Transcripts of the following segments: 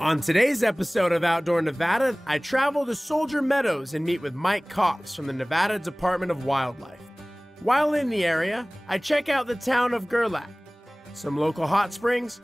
On today's episode of Outdoor Nevada, I travel to Soldier Meadows and meet with Mike Cox from the Nevada Department of Wildlife. While in the area, I check out the town of Gerlach, some local hot springs,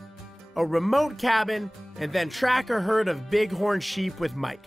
a remote cabin, and then track a herd of bighorn sheep with Mike.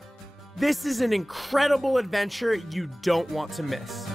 This is an incredible adventure you don't want to miss.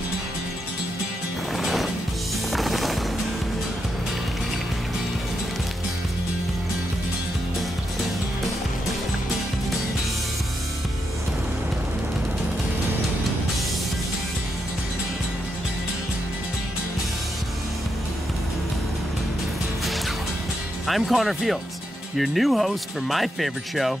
I'm Connor Fields, your new host for my favorite show,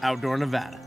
Outdoor Nevada.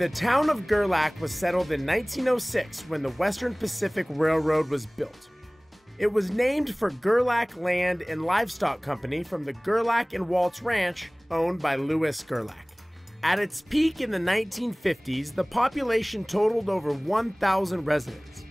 The town of Gerlach was settled in 1906 when the Western Pacific Railroad was built. It was named for Gerlach Land and Livestock Company from the Gerlach and Waltz Ranch owned by Louis Gerlach. At its peak in the 1950s, the population totaled over 1,000 residents.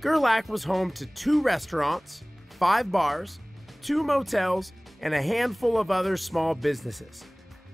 Gerlach was home to two restaurants, five bars, two motels, and a handful of other small businesses.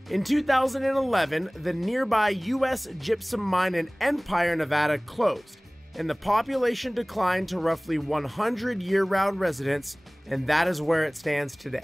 In 2011, the nearby U.S. gypsum mine in Empire, Nevada closed, and the population declined to roughly 100 year round residents, and that is where it stands today.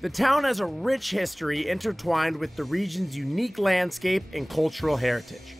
The town has a rich history intertwined with the region's unique landscape and cultural heritage.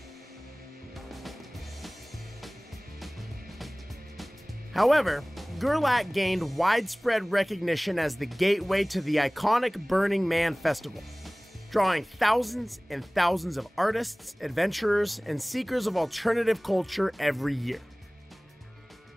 However, Gerlach gained widespread recognition as the gateway to the iconic Burning Man Festival drawing thousands and thousands of artists, adventurers, and seekers of alternative culture every year.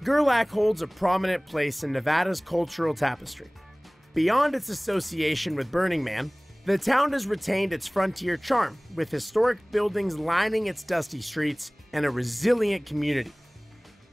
Gerlach holds a prominent place in Nevada's cultural tapestry. Beyond its association with Burning Man, the town has retained its frontier charm, with historic buildings lining its dusty streets and a resilient community.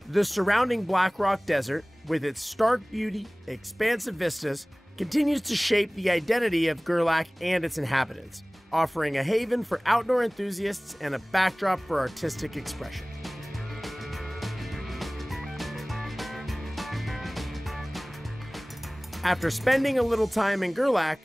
The surrounding Black Rock Desert, with its stark beauty, expansive vistas, continues to shape the identity of Gerlach and its inhabitants, offering a haven for outdoor enthusiasts and a backdrop for artistic expression. After spending a little time in Gerlach,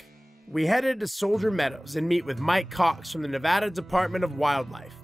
we headed to Soldier Meadows and meet with Mike Cox from the Nevada Department of Wildlife.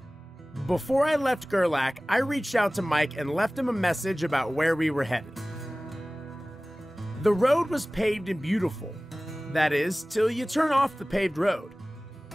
Before I left Gerlach, I reached out to Mike and left him a message about where we were headed. The road was paved and beautiful. That is, till you turn off the paved road.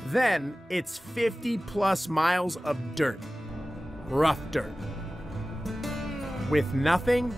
Then it's 50 plus miles of dirt. Rough dirt. With nothing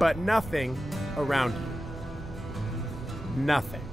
but nothing around you. Nothing.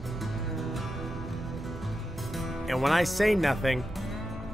And when I say nothing,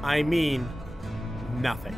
I mean nothing.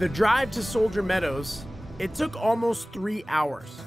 The drive to Soldier Meadows it took almost three hours.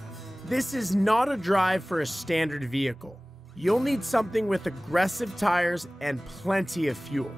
This is not a drive for a standard vehicle. You'll need something with aggressive tires and plenty of fuel.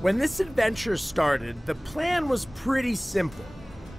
When this adventure started, the plan was pretty simple.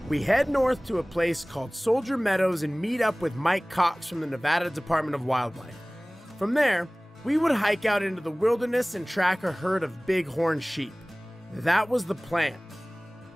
We head north to a place called Soldier Meadows and meet up with Mike Cox from the Nevada Department of Wildlife. From there, we would hike out into the wilderness and track a herd of bighorn sheep. That was the plan.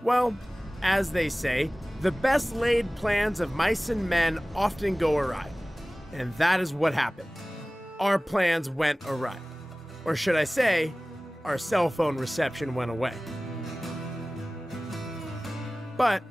Well, as they say, the best laid plans of mice and men often go awry. And that is what happened. Our plans went awry. Or should I say, our cell phone reception went away. But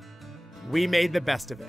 we made the best of it.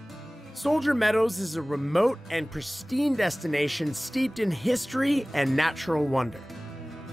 Soldier Meadows is a remote and pristine destination steeped in history and natural wonder.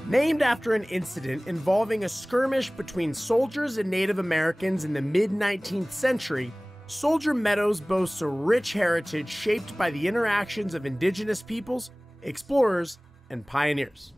Named after an incident involving a skirmish between soldiers and Native Americans in the mid 19th century, Soldier Meadows boasts a rich heritage shaped by the interactions of indigenous peoples, explorers, and pioneers.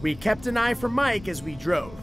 We kept an eye for Mike as we drove,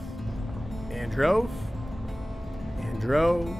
and drove, and drove,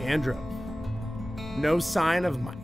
and drove. No sign of Mike.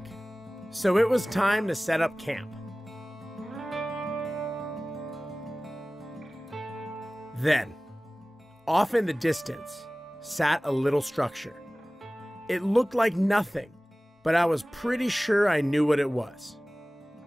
So it was time to set up camp. Then, off in the distance, sat a little structure. It looked like nothing, but I was pretty sure I knew what it was.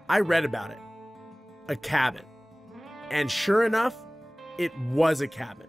I read about it a cabin. And sure enough, it was a cabin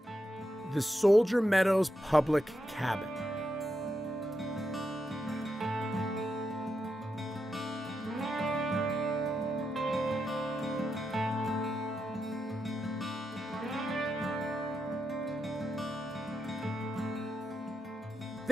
the Soldier Meadows Public Cabin.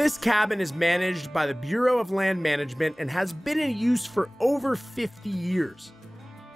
This cabin is managed by the Bureau of Land Management and has been in use for over 50 years.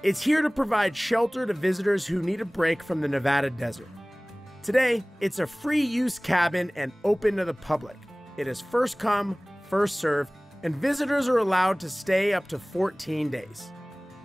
It's here to provide shelter to visitors who need a break from the Nevada desert. Today, it's a free use cabin and open to the public. It is first come, first serve, and visitors are allowed to stay up to 14 days.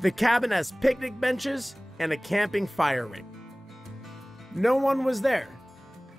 The cabin has picnic benches and a camping fire ring. No one was there,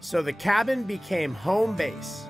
so the cabin became home base.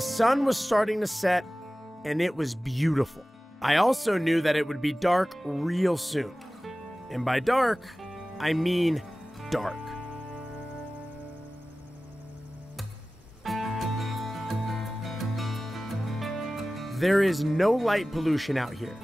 The sun was starting to set, and it was beautiful. I also knew that it would be dark real soon. And by dark, I mean dark. There is no light pollution out here.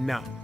None.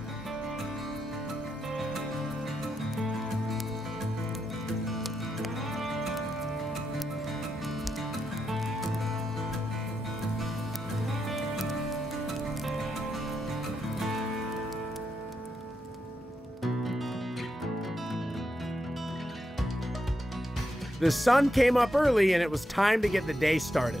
The sun came up early and it was time to get the day started.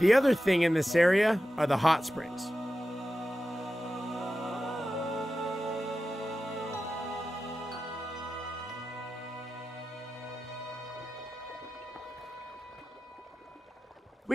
The other thing in this area are the hot springs.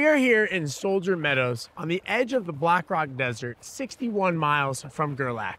We are here in Soldier Meadows on the edge of the Black Rock Desert, 61 miles from Gerlach.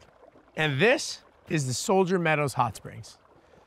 And this is the Soldier Meadows Hot Springs.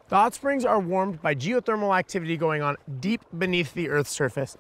The hot springs are warmed by geothermal activity going on deep beneath the Earth's surface.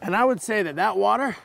And I would say that that water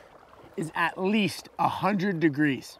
is at least 100 degrees.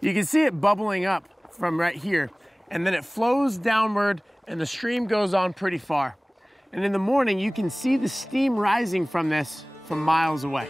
You can see it bubbling up from right here, and then it flows downward and the stream goes on pretty far. And in the morning, you can see the steam rising from this from miles away.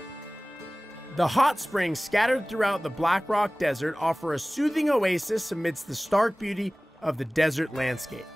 The hot springs scattered throughout the Black Rock Desert offer a soothing oasis amidst the stark beauty of the desert landscape.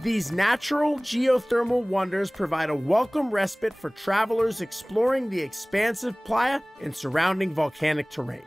These natural geothermal wonders provide a welcome respite for travelers exploring the expansive playa and surrounding volcanic terrain.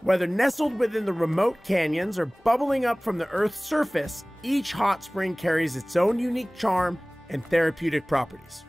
Whether nestled within the remote canyons or bubbling up from the Earth's surface, each hot spring carries its own unique charm and therapeutic properties.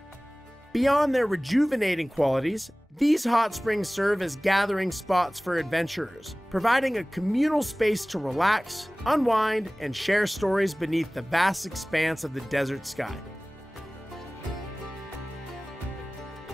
Beyond their rejuvenating qualities, these hot springs serve as gathering spots for adventurers, providing a communal space to relax, unwind, and share stories beneath the vast expanse of the desert sky.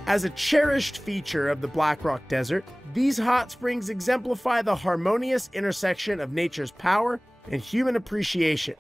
As a cherished feature of the Black Rock Desert, these hot springs exemplify the harmonious intersection of nature's power and human appreciation,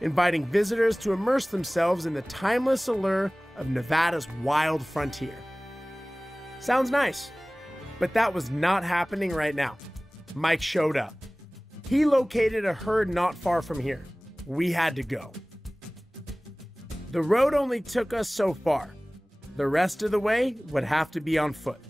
inviting visitors to immerse themselves in the timeless allure of Nevada's wild frontier. Sounds nice, but that was not happening right now. Mike showed up. He located a herd not far from here. We had to go. The road only took us so far. The rest of the way would have to be on foot.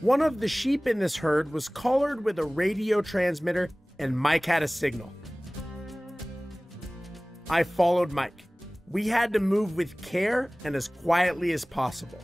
One of the sheep in this herd was collared with a radio transmitter, and Mike had a signal. I followed Mike we had to move with care and as quietly as possible.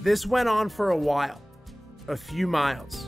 This went on for a while, a few miles.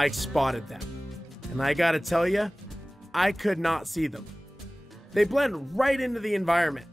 Mike spotted them. And I gotta tell you, I could not see them. They blend right into the environment.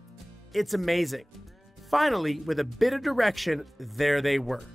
It's amazing. Finally, with a bit of direction, there they were.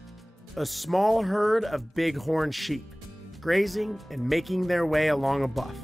A small herd of bighorn sheep, grazing and making their way along a bluff.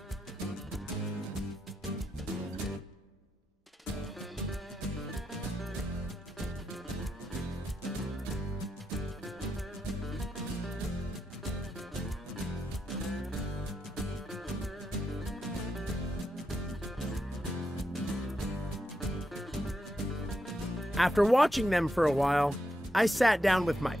After watching them for a while, I sat down with Mike.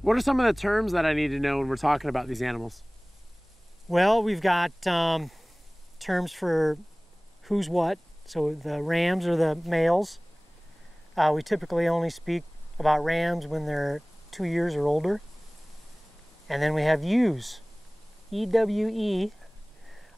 What are some of the terms that I need to know when we're talking about these animals? Well, we've got um, terms for who's what. So the rams are the males. Uh, we typically only speak about rams when they're two years or older. And then we have ewes. E-W-E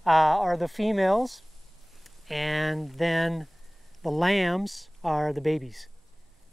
uh, are the females. And then the lambs are the babies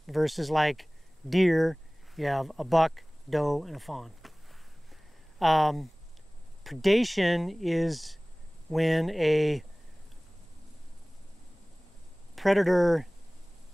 versus like deer you have a buck doe and a fawn. Um, predation is when a predator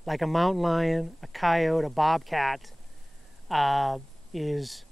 like a mountain lion a coyote a bobcat uh, is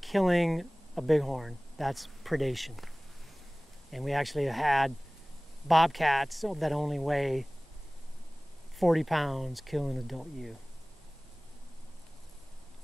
killing a bighorn. That's predation. And we actually had bobcats that only weigh 40 pounds kill an adult ewe.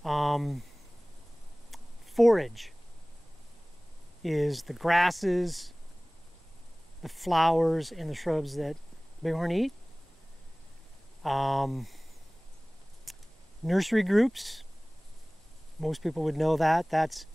Um, forage is the grasses, the flowers, and the shrubs that bighorn eat. Um, nursery groups, most people would know that. That's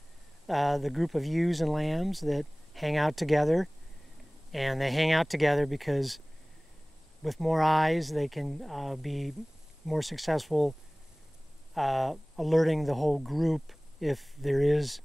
uh, the group of ewes and lambs that hang out together and they hang out together because with more eyes they can uh, be more successful uh, alerting the whole group if there is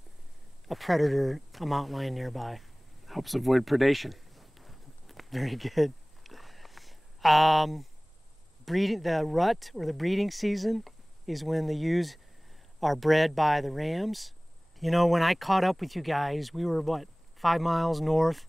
a predator, a mountain lion nearby. Helps avoid predation. Very good. Um, breeding the rut or the breeding season is when the ewes are bred by the rams. You know, when I caught up with you guys, we were what five miles north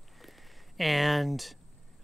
and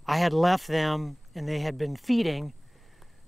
I had left them and they had been feeding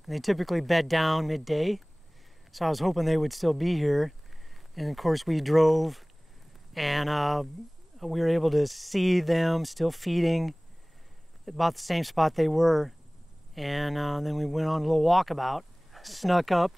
and they typically bed down midday. So I was hoping they would still be here. And of course we drove and uh, we were able to see them still feeding about the same spot they were. And uh, then we went on a little walkabout snuck up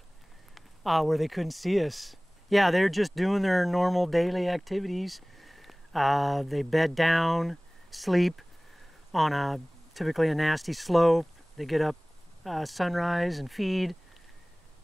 uh, where they couldn't see us. Yeah they're just doing their normal daily activities. Uh, they bed down sleep on a typically a nasty slope. They get up uh, sunrise and feed,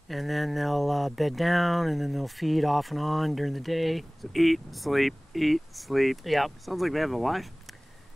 and then they'll uh, bed down, and then they'll feed off and on during the day. So eat, sleep, eat, sleep. Yep. Sounds like they have a life.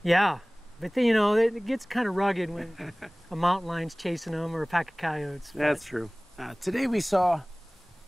Yeah, but then, you know, it gets kind of rugged when a mountain lion's chasing them or a pack of coyotes. That's true. Uh, today we saw a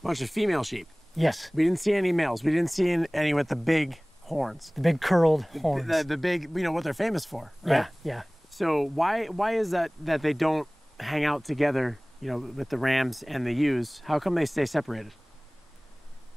bunch of female sheep. Yes. We didn't see any males. We didn't see any with the big horns. The big curled horns. The, the, the big, you know, what they're famous for. Right? Yeah, yeah. So why why is that that they don't hang out together, you know, with the rams and the ewes? How come they stay separated?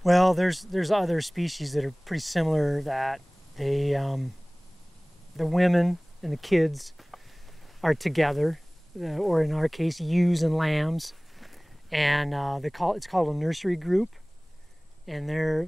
Well, there's there's other species that are pretty similar that they um, the women and the kids are together, uh, or in our case, ewes and lambs, and uh, they call it's called a nursery group, and they're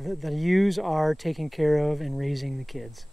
the, the ewes are taking care of and raising the kids.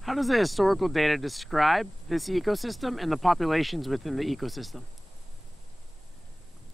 How does the historical data describe this ecosystem and the populations within the ecosystem?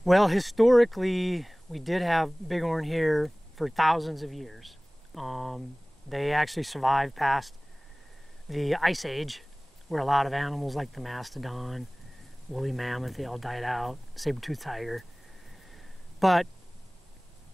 Well, historically, we did have bighorn here for thousands of years. Um, they actually survived past the Ice Age, where a lot of animals like the mastodon, woolly mammoth, they all died out, saber-toothed tiger. But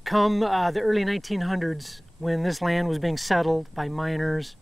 come uh, the early 1900s, when this land was being settled by miners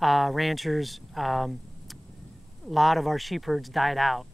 uh, ranchers, um, a lot of our sheep herds died out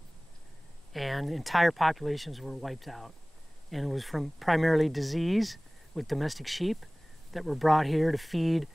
and entire populations were wiped out. And it was from primarily disease with domestic sheep that were brought here to feed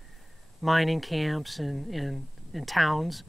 mining camps and, and, and towns.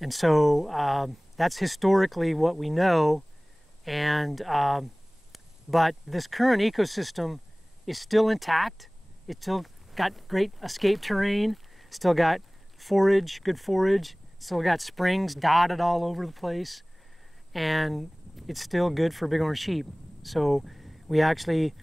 And so um, that's historically what we know. And um, but this current ecosystem is still intact. It's still got great escape terrain, still got forage, good forage, still got springs dotted all over the place, and it's still good for bighorn sheep. So we actually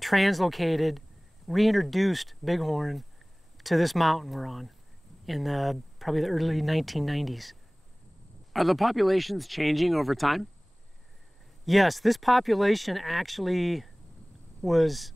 translocated, reintroduced bighorn to this mountain we're on in the, probably the early 1990s. Are the populations changing over time? Yes, this population actually was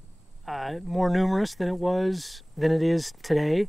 uh, more numerous than it was than it is today.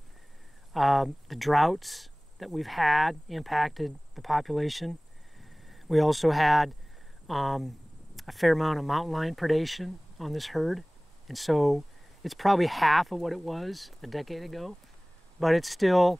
Um, the droughts that we've had impacted the population. We also had um, a fair amount of mountain lion predation on this herd, and so it's probably half of what it was a decade ago, but it's still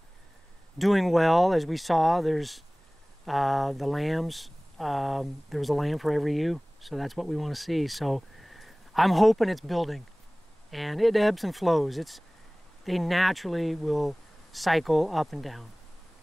doing well. As we saw, there's uh, the lambs. Um, there was a lamb for every ewe, so that's what we want to see. So I'm hoping it's building, and it ebbs and flows. It's they naturally will cycle up and down.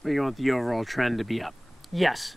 But you want the overall trend to be up. Yes.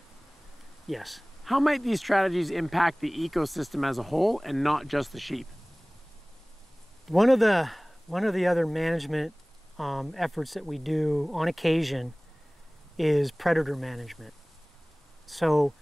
Yes. How might these strategies impact the ecosystem as a whole and not just the sheep? One of the one of the other management um, efforts that we do on occasion is predator management. So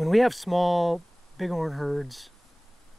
when we have small bighorn herds,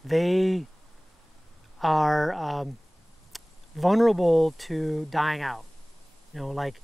they are um, vulnerable to dying out. You know, like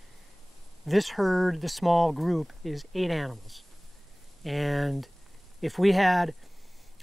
this herd, the small group, is eight animals. And if we had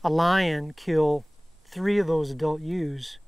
a lion kill three of those adult ewes,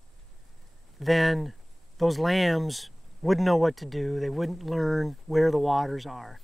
then those lambs wouldn't know what to do. They wouldn't learn where the waters are.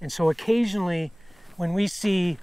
And so occasionally, when we see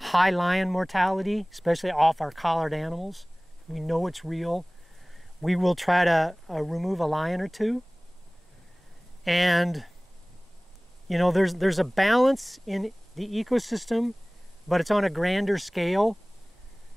high lion mortality, especially off our collared animals, we know it's real. We will try to uh, remove a lion or two. And, you know, there's, there's a balance in the ecosystem, but it's on a grander scale.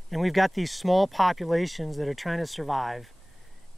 And we've got these small populations that are trying to survive.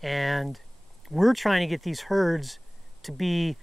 And we're trying to get these herds to be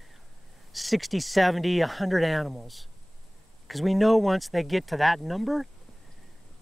60, 70, 100 animals. Because we know once they get to that number,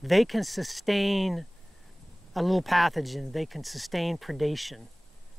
they can sustain a little pathogen, they can sustain predation.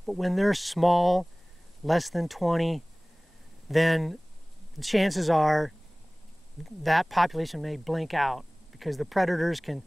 But when they're small, less than 20, then the chances are that population may blink out because the predators can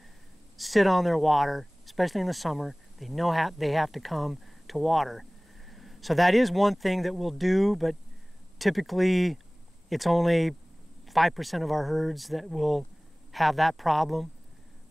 sit on their water, especially in the summer. They know how they have to come to water. So that is one thing that we'll do, but typically it's only 5% of our herds that will have that problem.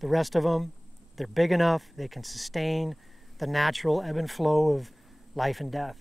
The rest of them, they're big enough, they can sustain the natural ebb and flow of life and death.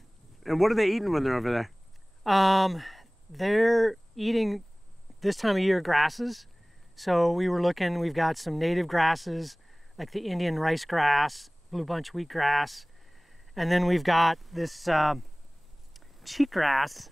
And what are they eating when they're over there? Um, they're eating this time of year grasses. So we were looking, we've got some native grasses like the Indian rice grass, blue bunch wheat grass, and then we've got this uh, cheatgrass.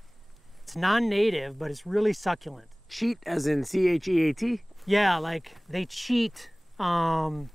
It's non-native, but it's really succulent. Cheat as in C-H-E-A-T? Yeah, like they cheat um,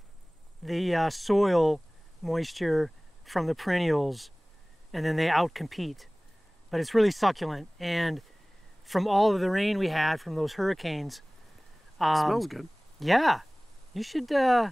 the uh, soil moisture from the perennials and then they outcompete. But it's really succulent. And from all of the rain we had from those hurricanes. Um, smells good. Yeah. You should, uh,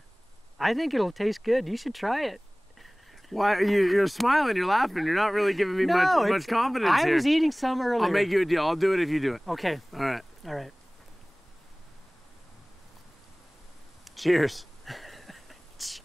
I think it'll taste good. You should try it. Why you, you're smiling, you're laughing, you're not really giving me no, much much confidence I here. was eating some earlier. I'll make you a deal. I'll do it if you do it. Okay. All right. All right. Cheers.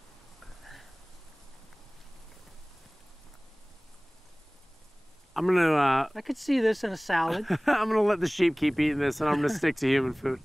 I'm gonna. Uh, I could see this in a salad. I'm gonna let the sheep keep eating this, and I'm gonna stick to human food.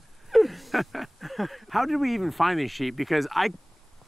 How did we even find these sheep? Because I,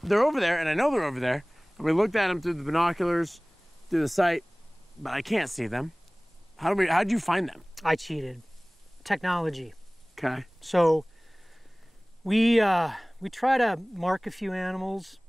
they're over there, and I know they're over there. We looked at them through the binoculars, through the site, but I can't see them. How do we? How did you find them? I cheated. Technology. Okay. So we uh, we try to mark a few animals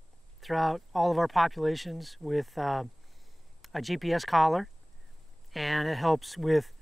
throughout all of our populations with uh, a GPS collar, and it helps with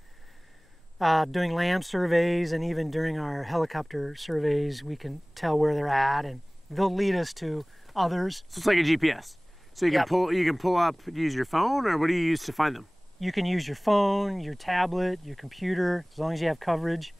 uh, doing lamb surveys and even during our helicopter surveys, we can tell where they're at, and they'll lead us to others. So it's like a GPS. So you can pull you can pull up use your phone or what do you use to find them? you can use your phone, your tablet, your computer, as long as you have coverage.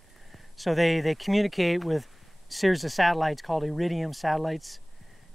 So they, they communicate with series of satellites called Iridium satellites,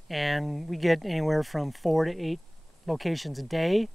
and we get anywhere from four to eight locations a day.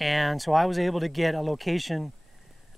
And so I was able to get a location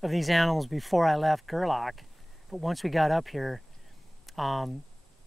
of these animals before I left Gerlach. But once we got up here, um,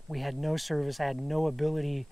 we had no service. I had no ability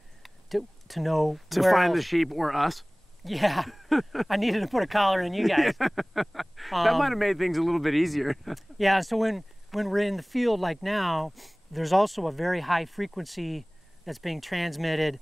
to, know to find else. the sheep or us. Yeah, I needed to put a collar on you guys. that Um, might have made things a little bit easier. Yeah, so when, when we're in the field like now, there's also a very high frequency that's being transmitted,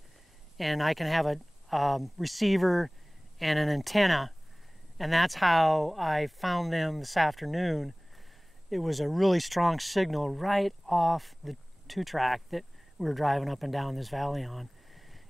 and I can have a um, receiver and an antenna, and that's how I found them this afternoon. It was a really strong signal right off the two track that we were driving up and down this valley on.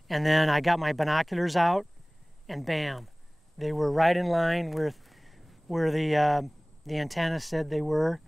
And then I got my binoculars out, and bam, they were right in line with where the uh, the antenna said they were,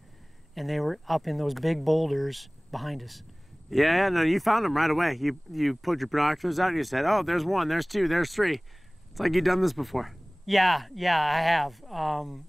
and they were up in those big boulders behind us. Yeah, no, you found them right away. You you put your binoculars out and you said, "Oh, there's one, there's two, there's three. It's like you've done this before. Yeah, yeah, I have. Um,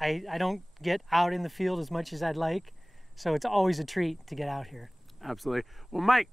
I I don't get out in the field as much as I'd like, so it's always a treat to get out here. Absolutely. Well, Mike,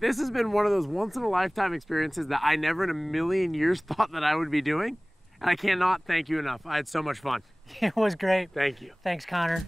this has been one of those once in a lifetime experiences that I never in a million years thought that I would be doing. And I cannot thank you enough. I had so much fun. It was great. Thank you. Thanks, Connor.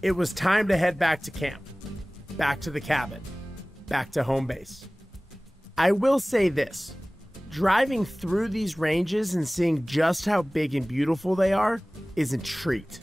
It was time to head back to camp, back to the cabin, back to home base. I will say this driving through these ranges and seeing just how big and beautiful they are is a treat.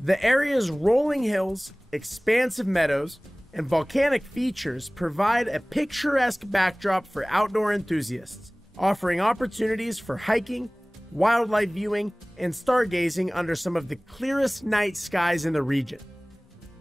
The area's rolling hills, expansive meadows, and volcanic features provide a picturesque backdrop for outdoor enthusiasts, offering opportunities for hiking, wildlife viewing, and stargazing under some of the clearest night skies in the region.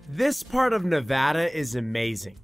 This part of Nevada is amazing.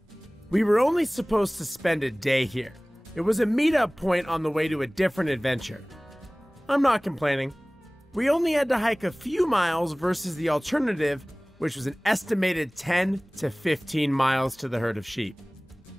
We were only supposed to spend a day here. It was a meetup point on the way to a different adventure. I'm not complaining. We only had to hike a few miles versus the alternative, which was an estimated 10 to 15 miles to the herd of sheep.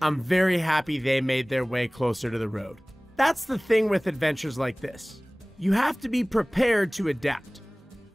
I'm very happy they made their way closer to the road. That's the thing with adventures like this. You have to be prepared to adapt.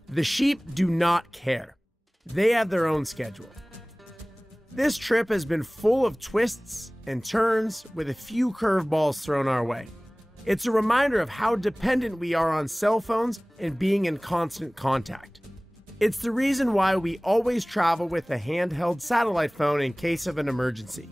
The sheep do not care. They have their own schedule. This trip has been full of twists and turns with a few curveballs thrown our way. It's a reminder of how dependent we are on cell phones and being in constant contact. It's the reason why we always travel with a handheld satellite phone in case of an emergency.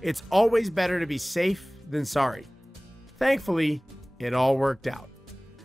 It's always better to be safe than sorry. Thankfully, it all worked out.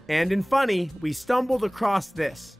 And in funny, we stumbled across this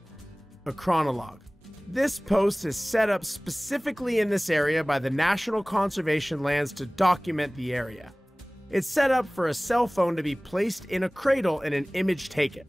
a Chronolog. This post is set up specifically in this area by the National Conservation Lands to document the area. It's set up for a cell phone to be placed in a cradle and an image taken.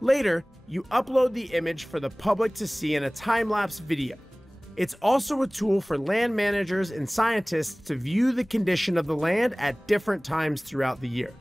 Later, you upload the image for the public to see in a time lapse video. It's also a tool for land managers and scientists to view the condition of the land at different times throughout the year.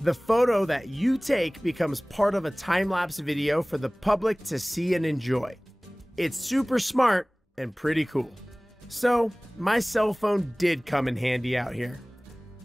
The photo that you take becomes part of a time lapse video for the public to see and enjoy. It's super smart and pretty cool. So, my cell phone did come in handy out here.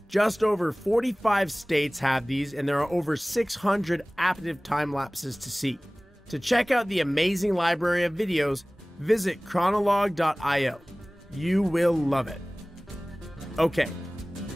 Just over 45 states have these, and there are over 600 active time lapses to see. To check out the amazing library of videos, visit chronolog.io. You will love it. Okay,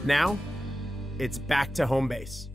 now it's back to home base.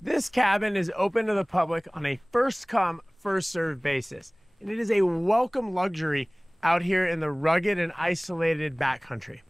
This cabin is open to the public on a first come, first served basis, and it is a welcome luxury out here in the rugged and isolated backcountry.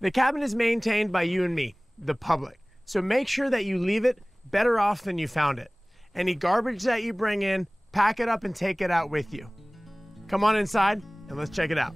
The cabin is maintained by you and me, the public, so make sure that you leave it better off than you found it. Any garbage that you bring in, pack it up and take it out with you. Come on inside and let's check it out.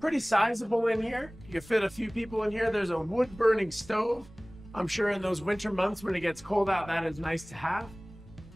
Pretty sizable in here. You fit a few people in here. There's a wood burning stove. I'm sure in those winter months when it gets cold out, that is nice to have.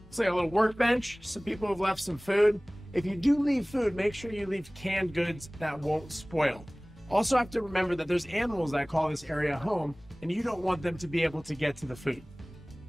It's like a little workbench. Some people have left some food. If you do leave food, make sure you leave canned goods that won't spoil. Also have to remember that there's animals that call this area home and you don't want them to be able to get to the food.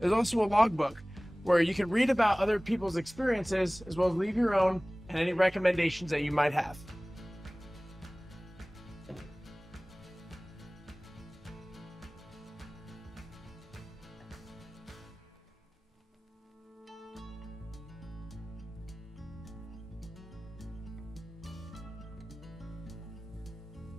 There's also a logbook where you can read about other people's experiences as well as leave your own and any recommendations that you might have.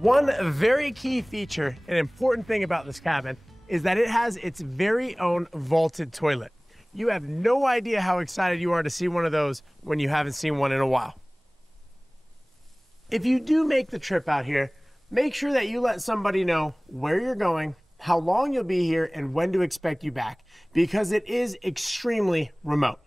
One very key feature and important thing about this cabin is that it has its very own vaulted toilet. You have no idea how excited you are to see one of those when you haven't seen one in a while. If you do make the trip out here, make sure that you let somebody know where you're going, how long you'll be here, and when to expect you back, because it is extremely remote.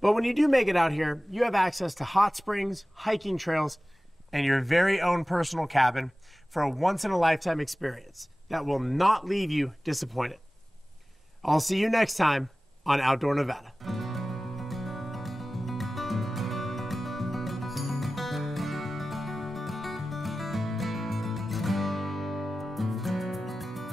But when you do make it out here, you have access to hot springs, hiking trails, and your very own personal cabin for a once in a lifetime experience that will not leave you disappointed. I'll see you next time on Outdoor Nevada.